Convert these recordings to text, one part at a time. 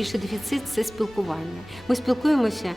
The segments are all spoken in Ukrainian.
найбільший дефіцит це спілкування. Ми спілкуємося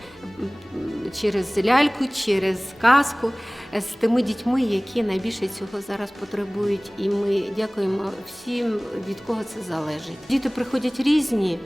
через ляльку, через казку е, з тими дітьми, які найбільше цього зараз потребують. І ми дякуємо всім, від кого це залежить. Діти приходять різні.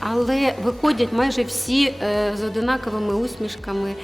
Але виходять майже всі е, з одинаковими усмішками,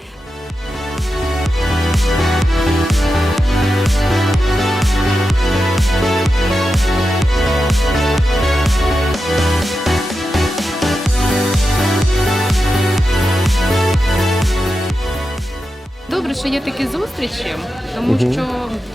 Добре, що є такі зустрічі, тому що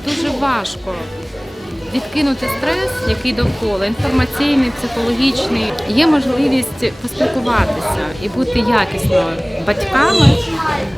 дуже важко відкинути стрес, який довкола, інформаційний, психологічний. Є можливість поспілкуватися і бути якісно батьками,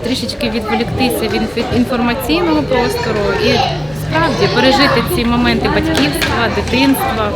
трішечки відволіктися від інф- інформаційного простору і справді пережити ці моменти батьківства, дитинства.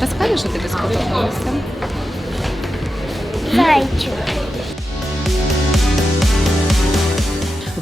Розкажеш, що тобі сподобалося? Зайчик.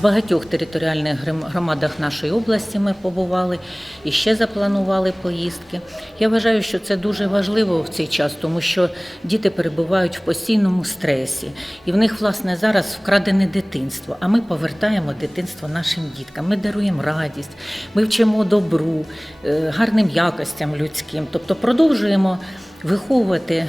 Багатьох територіальних громадах нашої області ми побували і ще запланували поїздки. Я вважаю, що це дуже важливо в цей час, тому що діти перебувають в постійному стресі, і в них, власне, зараз вкрадене дитинство. А ми повертаємо дитинство нашим діткам. Ми даруємо радість, ми вчимо добру, е, гарним якостям людським, тобто продовжуємо виховувати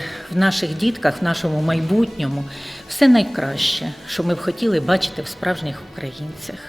в наших дітках, в нашому майбутньому все найкраще, що ми б хотіли бачити в справжніх українцях.